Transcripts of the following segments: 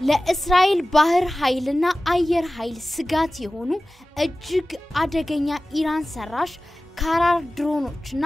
ለእስራኤል ባህር ኃይልና አየር ኃይል ስጋት የሆኑ እጅግ አደገኛ ኢራን ሰራሽ ካራር ድሮኖችና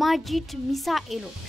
ማጂድ ሚሳኤሎች።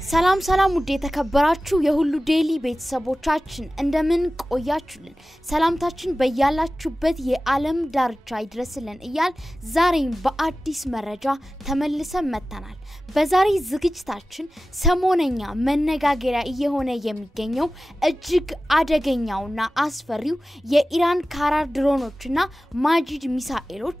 ሰላም ሰላም፣ ውድ የተከበራችሁ የሁሉ ዴይሊ ቤተሰቦቻችን እንደምን ቆያችሁልን? ሰላምታችን በያላችሁበት የዓለም ዳርቻ ይድረስልን እያል ዛሬም በአዲስ መረጃ ተመልሰን መጥተናል። በዛሬ ዝግጅታችን ሰሞነኛ መነጋገሪያ እየሆነ የሚገኘው እጅግ አደገኛውና አስፈሪው የኢራን ካራር ድሮኖችና ማጂድ ሚሳኤሎች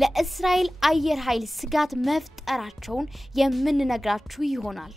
ለእስራኤል አየር ኃይል ስጋት መፍጠራቸውን የምንነግራችሁ ይሆናል።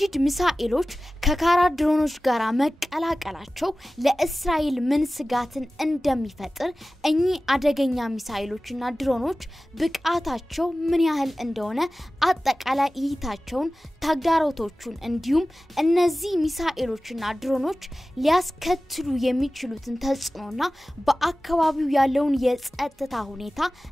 የማጂድ ሚሳኤሎች ከካራር ድሮኖች ጋር መቀላቀላቸው ለእስራኤል ምን ስጋትን እንደሚፈጥር፣ እኚህ አደገኛ ሚሳኤሎችና ድሮኖች ብቃታቸው ምን ያህል እንደሆነ አጠቃላይ እይታቸውን፣ ተግዳሮቶቹን እንዲሁም እነዚህ ሚሳኤሎችና ድሮኖች ሊያስከትሉ የሚችሉትን ተጽዕኖና በአካባቢው ያለውን የጸጥታ ሁኔታ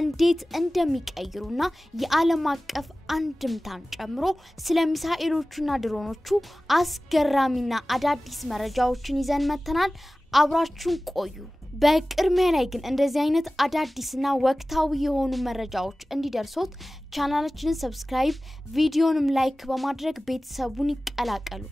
እንዴት እንደሚቀይሩና የዓለም አቀፍ አንድምታን ጨምሮ ስለ ሚሳኤሎቹና ድሮኖቹ አስገራሚና አዳዲስ መረጃዎችን ይዘን መጥተናል። አብራችሁን ቆዩ። በቅድሚያ ላይ ግን እንደዚህ አይነት አዳዲስና ወቅታዊ የሆኑ መረጃዎች እንዲደርሶት ቻናላችንን subscribe፣ ቪዲዮንም like በማድረግ ቤተሰቡን ይቀላቀሉ።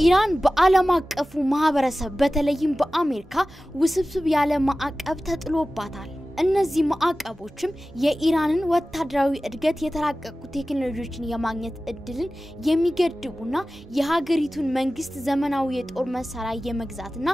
ኢራን በዓለም አቀፉ ማህበረሰብ በተለይም በአሜሪካ ውስብስብ ያለ ማዕቀብ ተጥሎባታል። እነዚህ ማዕቀቦችም የኢራንን ወታደራዊ እድገት የተራቀቁ ቴክኖሎጂዎችን የማግኘት እድልን የሚገድቡና የሀገሪቱን መንግስት ዘመናዊ የጦር መሳሪያ የመግዛትና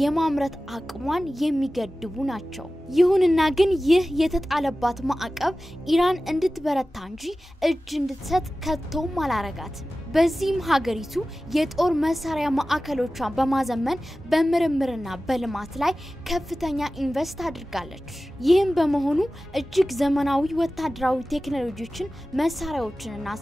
የማምረት አቅሟን የሚገድቡ ናቸው። ይሁንና ግን ይህ የተጣለባት ማዕቀብ ኢራን እንድትበረታ እንጂ እጅ እንድትሰጥ ከቶም አላረጋትም። በዚህም ሀገሪቱ የጦር መሳሪያ ማዕከሎቿን በማዘመን በምርምርና በልማት ላይ ከፍተኛ ኢንቨስት አድርጋለች። ይህም በመሆኑ እጅግ ዘመናዊ ወታደራዊ ቴክኖሎጂዎችን፣ መሳሪያዎችንና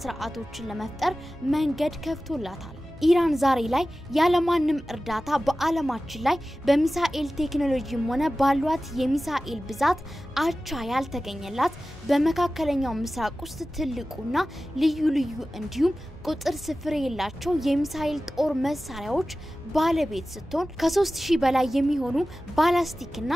ስርዓቶችን ለመፍጠር መንገድ ከፍቶላታል። ኢራን ዛሬ ላይ ያለማንም እርዳታ በዓለማችን ላይ በሚሳኤል ቴክኖሎጂም ሆነ ባሏት የሚሳኤል ብዛት አቻ ያልተገኘላት በመካከለኛው ምስራቅ ውስጥ ትልቁና ልዩ ልዩ እንዲሁም ቁጥር ስፍር የሌላቸው የሚሳኤል ጦር መሳሪያዎች ባለቤት ስትሆን ከሶስት ሺህ በላይ የሚሆኑ ባላስቲክና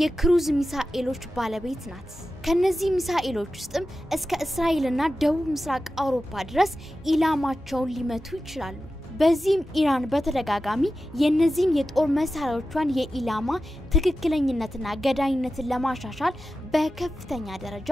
የክሩዝ ሚሳኤሎች ባለቤት ናት። ከነዚህ ሚሳኤሎች ውስጥም እስከ እስራኤልና ደቡብ ምስራቅ አውሮፓ ድረስ ኢላማቸውን ሊመቱ ይችላሉ። በዚህም ኢራን በተደጋጋሚ የእነዚህን የጦር መሳሪያዎቿን የኢላማ ትክክለኝነትና ገዳይነትን ለማሻሻል በከፍተኛ ደረጃ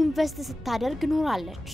ኢንቨስት ስታደርግ ኖራለች።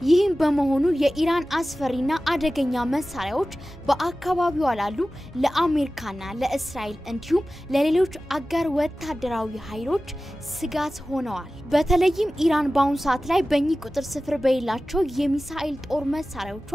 ይህም በመሆኑ የኢራን አስፈሪና አደገኛ መሳሪያዎች በአካባቢዋ ላሉ ለአሜሪካና ለእስራኤል እንዲሁም ለሌሎች አጋር ወታደራዊ ኃይሎች ስጋት ሆነዋል። በተለይም ኢራን በአሁኑ ሰዓት ላይ በእኚህ ቁጥር ስፍር በሌላቸው የሚሳኤል ጦር መሳሪያዎቿ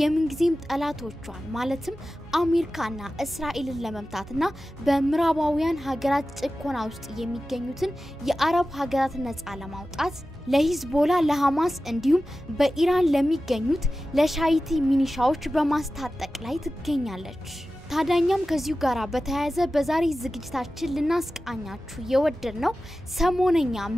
የምንጊዜም ጠላቶቿን ማለትም አሜሪካና እስራኤልን ለመምታትና በምዕራባውያን ሀገራት ጭኮና ውስጥ የሚገኙትን የአረብ ሀገራት ነጻ ለማውጣት ለሂዝቦላ፣ ለሐማስ እንዲሁም በኢራን ለሚገኙት ለሻይቲ ሚኒሻዎች በማስታጠቅ ላይ ትገኛለች። ታዳኛም ከዚሁ ጋር በተያያዘ በዛሬ ዝግጅታችን ልናስቃኛችሁ የወደድ ነው ሰሞነኛ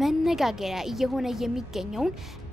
መነጋገሪያ እየሆነ የሚገኘውን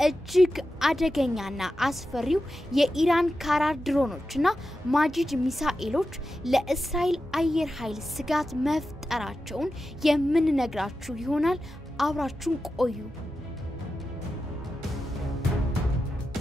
እጅግ አደገኛና አስፈሪው የኢራን ካራር ድሮኖችና ማጂድ ሚሳኤሎች ለእስራኤል አየር ኃይል ስጋት መፍጠራቸውን የምንነግራችሁ ይሆናል። አብራችሁን ቆዩ።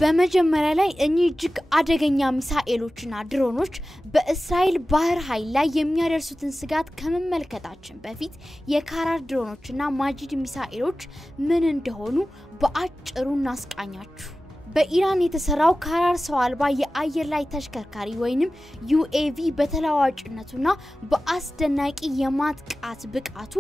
በመጀመሪያ ላይ እኚህ እጅግ አደገኛ ሚሳኤሎችና ድሮኖች በእስራኤል ባህር ኃይል ላይ የሚያደርሱትን ስጋት ከመመልከታችን በፊት የካራር ድሮኖችና ማጂድ ሚሳኤሎች ምን እንደሆኑ በአጭሩ እናስቃኛችሁ። በኢራን የተሰራው ካራር ሰው አልባ የአየር ላይ ተሽከርካሪ ወይንም UAV በተለዋዋጭነቱና በአስደናቂ የማጥቃት ብቃቱ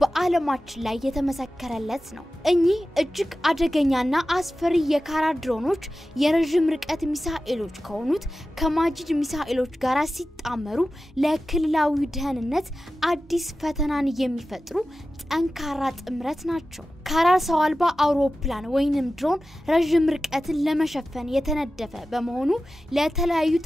በዓለማችን ላይ የተመሰከረለት ነው። እኚህ እጅግ አደገኛና አስፈሪ የካራር ድሮኖች የረዥም ርቀት ሚሳኤሎች ከሆኑት ከማጂድ ሚሳኤሎች ጋር ሲጣመሩ ለክልላዊ ደህንነት አዲስ ፈተናን የሚፈጥሩ ጠንካራ ጥምረት ናቸው። ካራር ሰው አልባ አውሮፕላን ወይንም ድሮን ረዥም ርቀትን ለመሸፈን የተነደፈ በመሆኑ ለተለያዩ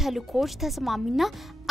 ተልእኮዎች ተስማሚና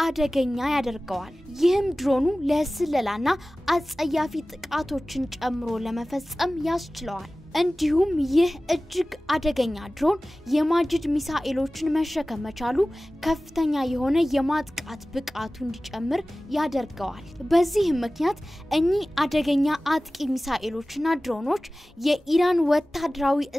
አደገኛ ያደርገዋል። ይህም ድሮኑ ለስለላና አጸያፊ ጥቃቶችን ጨምሮ ለመፈጸም ያስችለዋል። እንዲሁም ይህ እጅግ አደገኛ ድሮን የማጅድ ሚሳኤሎችን መሸከም መቻሉ ከፍተኛ የሆነ የማጥቃት ብቃቱ እንዲጨምር ያደርገዋል። በዚህም ምክንያት እኚህ አደገኛ አጥቂ ሚሳኤሎችና ድሮኖች የኢራን ወታደራዊ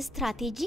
ስትራቴጂ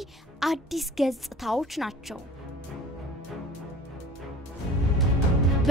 አዲስ ገጽታዎች ናቸው።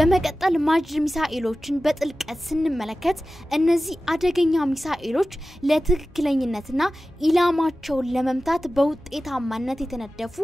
በመቀጠል ማጅድ ሚሳኤሎችን በጥልቀት ስንመለከት እነዚህ አደገኛ ሚሳኤሎች ለትክክለኝነትና ኢላማቸውን ለመምታት በውጤታማነት የተነደፉ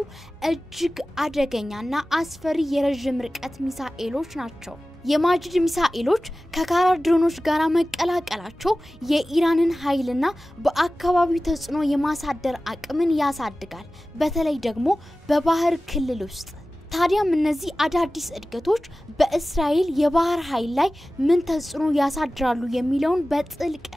እጅግ አደገኛና አስፈሪ የረዥም ርቀት ሚሳኤሎች ናቸው። የማጅድ ሚሳኤሎች ከካራር ድሮኖች ጋር መቀላቀላቸው የኢራንን ኃይልና በአካባቢው ተጽዕኖ የማሳደር አቅምን ያሳድጋል፣ በተለይ ደግሞ በባህር ክልል ውስጥ። ታዲያም እነዚህ አዳዲስ እድገቶች በእስራኤል የባህር ኃይል ላይ ምን ተጽዕኖ ያሳድራሉ የሚለውን በጥልቀት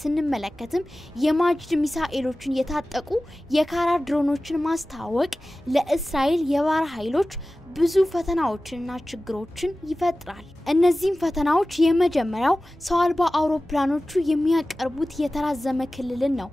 ስንመለከትም የማጅድ ሚሳኤሎችን የታጠቁ የካራር ድሮኖችን ማስተዋወቅ ለእስራኤል የባህር ኃይሎች ብዙ ፈተናዎችንና ችግሮችን ይፈጥራል። እነዚህም ፈተናዎች የመጀመሪያው ሰው አልባ አውሮፕላኖቹ የሚያቀርቡት የተራዘመ ክልልን ነው።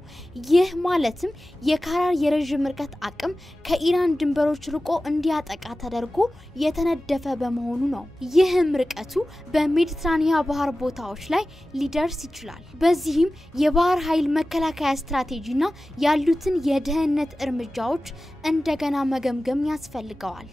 ይህ ማለትም የካራር የረዥም ርቀት አቅም ከኢራን ድንበሮች ርቆ እንዲያጠቃ ተደርጎ የተነደፈ በመሆኑ ነው። ይህም ርቀቱ በሜዲትራኒያ ባህር ቦታዎች ላይ ሊደርስ ይችላል። በዚህም የባህር ኃይል መከላከያ ስትራቴጂና ያሉትን የደህንነት እርምጃዎች እንደገና መገምገም ያስፈልገዋል።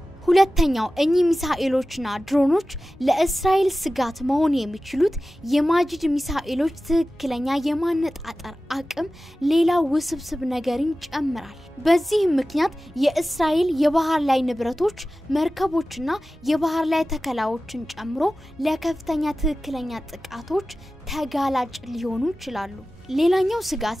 ሁለተኛው እኚህ ሚሳኤሎችና ድሮኖች ለእስራኤል ስጋት መሆን የሚችሉት የማጅድ ሚሳኤሎች ትክክለኛ የማነጣጠር አቅም ሌላ ውስብስብ ነገርን ይጨምራል። በዚህም ምክንያት የእስራኤል የባህር ላይ ንብረቶች፣ መርከቦችና የባህር ላይ ተከላዎችን ጨምሮ ለከፍተኛ ትክክለኛ ጥቃቶች ተጋላጭ ሊሆኑ ይችላሉ። ሌላኛው ስጋት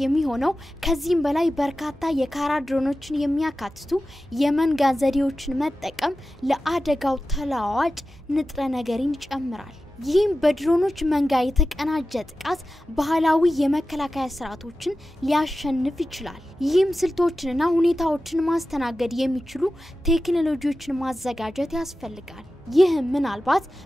የሚሆነው ከዚህም በላይ በርካታ የካራር ድሮኖችን የሚያካትቱ የመንጋ ዘዴዎችን መጠቀም ለአደጋው ተለዋዋጭ ንጥረ ነገርን ይጨምራል። ይህም በድሮኖች መንጋ የተቀናጀ ጥቃት ባህላዊ የመከላከያ ስርዓቶችን ሊያሸንፍ ይችላል። ይህም ስልቶችንና ሁኔታዎችን ማስተናገድ የሚችሉ ቴክኖሎጂዎችን ማዘጋጀት ያስፈልጋል። ይህም ምናልባት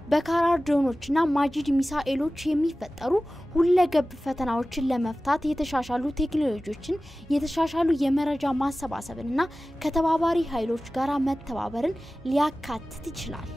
በካራር ድሮኖችና ማጅድ ሚሳኤሎች የሚፈጠሩ ሁለገብ ፈተናዎችን ለመፍታት የተሻሻሉ ቴክኖሎጂዎችን፣ የተሻሻሉ የመረጃ ማሰባሰብንና ከተባባሪ ኃይሎች ጋር መተባበርን ሊያካትት ይችላል።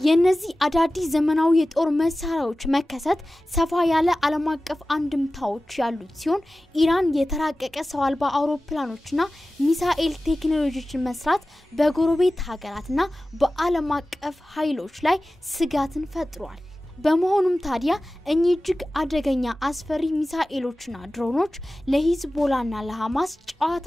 የእነዚህ አዳዲስ ዘመናዊ የጦር መሳሪያዎች መከሰት ሰፋ ያለ ዓለም አቀፍ አንድምታዎች ያሉት ሲሆን ኢራን የተራቀቀ ሰው አልባ አውሮፕላኖችና ሚሳኤል ቴክኖሎጂዎችን መስራት በጎረቤት ሀገራትና በዓለም አቀፍ ኃይሎች ላይ ስጋትን ፈጥሯል። በመሆኑም ታዲያ እኚህ እጅግ አደገኛ አስፈሪ ሚሳኤሎችና ድሮኖች ለሂዝቦላና ለሐማስ ጨዋታ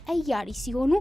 ቀያሪ ሲሆኑ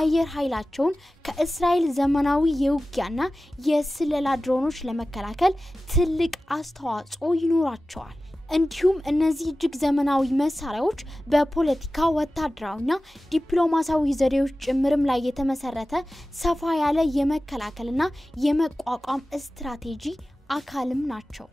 አየር ኃይላቸውን ከእስራኤል ዘመናዊ የውጊያና የስለላ ድሮኖች ለመከላከል ትልቅ አስተዋጽኦ ይኖራቸዋል። እንዲሁም እነዚህ እጅግ ዘመናዊ መሳሪያዎች በፖለቲካ ወታደራዊና ዲፕሎማሲያዊ ዘዴዎች ጭምርም ላይ የተመሰረተ ሰፋ ያለ የመከላከልና የመቋቋም ስትራቴጂ አካልም ናቸው።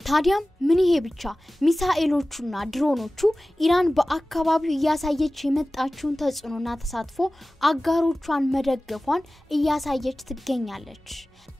ታዲያም ምን ይሄ ብቻ ሚሳኤሎቹና ድሮኖቹ ኢራን በአካባቢው እያሳየች የመጣችውን ተጽዕኖና ተሳትፎ አጋሮቿን መደገፏን እያሳየች ትገኛለች።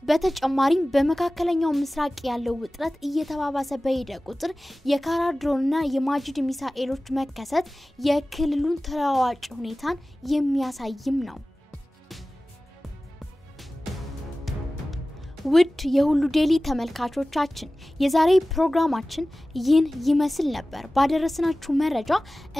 በተጨማሪም በመካከለኛው ምስራቅ ያለው ውጥረት እየተባባሰ በሄደ ቁጥር የካራር ድሮንና የማጅድ ሚሳኤሎች መከሰት የክልሉን ተለዋዋጭ ሁኔታን የሚያሳይም ነው። ውድ የሁሉ ዴይሊ ተመልካቾቻችን የዛሬ ፕሮግራማችን ይህን ይመስል ነበር። ባደረስናችሁ መረጃ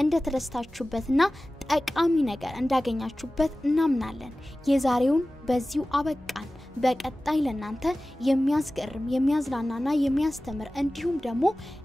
እንደተደስታችሁበትና ጠቃሚ ነገር እንዳገኛችሁበት እናምናለን። የዛሬውን በዚሁ አበቃን። በቀጣይ ለእናንተ የሚያስገርም የሚያዝናናና የሚያስተምር እንዲሁም ደግሞ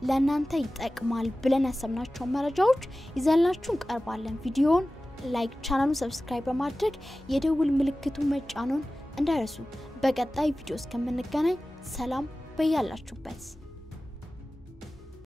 ለእናንተ ይጠቅማል ብለን ያሰብናቸውን መረጃዎች ይዘንላችሁ እንቀርባለን። ቪዲዮውን like፣ ቻናሉን subscribe በማድረግ የደውል ምልክቱ መጫኑን እንዳይረሱ። በቀጣይ ቪዲዮ እስከምንገናኝ ሰላም በያላችሁበት